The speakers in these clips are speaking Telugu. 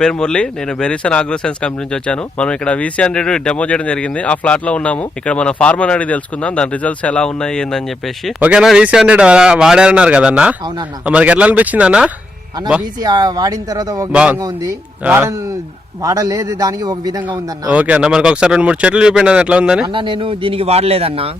పేరు మురళి. నేను బెరిసన్ ఆగ్రో సైన్స్ కంపెనీ నుంచి వచ్చాను. మనం ఇక్కడ వీసీ హండ్రెడ్ డెమో చేయడం జరిగింది. ఆ ఫ్లాట్లో ఉన్నాము. ఇక్కడ మన ఫార్మర్ అడిగి తెలుసుకుందాం. దాని రిజల్ట్స్ ఎలా ఉన్నాయి ఏందని చెప్పేసి. ఓకేనా వీసీ హండ్రెడ్ వాడారన్నారు కదన్నా? మనకి ఎట్లా అనిపించింది అన్న అన్న బీసీ వాడిన తర్వాత ఒక విధంగా ఉంది. వాడ- వాడలేదు దానికి ఒక విధంగా ఉందన్న. ఓకే అన్న మనకు ఒకసారి రెండు మూడు చెట్లు చూపిండి ఎట్లా ఉందని? అన్న నేను దీనికి వాడలేదన్న.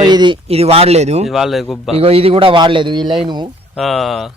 ఇది ఇది వాడలేదు. గుబ్బ. ఇగో ఇది కూడా వాడలేదు ఈ లైన్.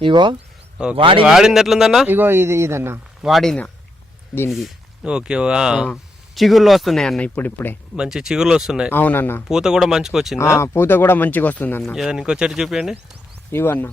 ఇగో. వాడి- వాడింది ఎట్లుందన్న? ఇగో ఇది ఇదన్న. వాడిన దీనికి. ఓకే. చిగుర్లు వస్తున్నాయి అన్న ఇప్పుడు ఇప్పుడే. మంచి చిగురులు వస్తున్నాయి. అవునన్న. పూత కూడా మంచిగా వచ్చిందా? పూత కూడా మంచిగా వస్తుంది అన్న ఇంకో చెట్టు చూపించండి ఇగో అన్న.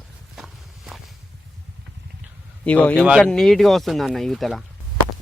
ఇగో ఇంకా నీట్గా వస్తుంది అన్న యువతల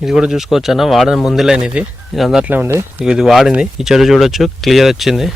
ఇది కూడా చూసుకోవచ్చు అన్న వాడని ముందులైన ఇది. ఇది అందట్లో ఉంది. ఇది వాడింది. ఈ చెట్టు చూడొచ్చు. క్లియర్ వచ్చింది.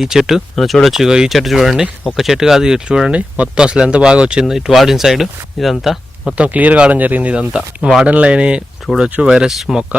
ఈ చెట్టు. మనం చూడొచ్చు ఈ చెట్టు చూడండి. ఒక చెట్టు కాదు ఇటు చూడండి. మొత్తం అసలు ఎంత బాగా వచ్చింది ఇటు వాడిన సైడ్. ఇదంతా. మొత్తం క్లియర్ కావడం జరిగింది ఇదంతా. వాడన్ లైని చూడొచ్చు వైరస్ మొక్క.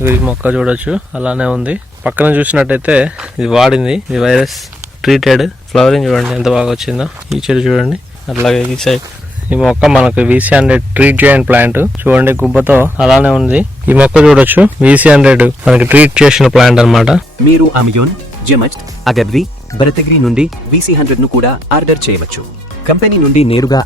ఇది ఈ మొక్క చూడొచ్చు. అలానే ఉంది. పక్కన చూసినట్టయితే ఇది వాడింది. ఇది వైరస్ ట్రీటెడ్. ఫ్లవరింగ్ చూడండి ఎంత బాగా వచ్చిందో. ఈ చెట్టు చూడండి. అట్లాగే ఈ సైడ్. ఈ మొక్క మనకు వీసీ హండ్రెడ్ ట్రీట్ చేయని ప్లాంట్. చూడండి గుబ్బతో అలానే ఉంది. ఈ మొక్క చూడొచ్చు. వీసీ హండ్రెడ్ మనకి ట్రీట్ చేసిన ప్లాంట్ అన్నమాట. మీరు అమియోన్ జెమస్ట్ అగర్వి భరతగిరి నుండి వీసీ హండ్రెడ్ను కూడా ఆర్డర్ చేయవచ్చు. కంపెనీ నుండి నేరుగా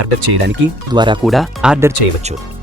ఆర్డర్ చేయడానికి ద్వారా కూడా ఆర్డర్ చేయవచ్చు.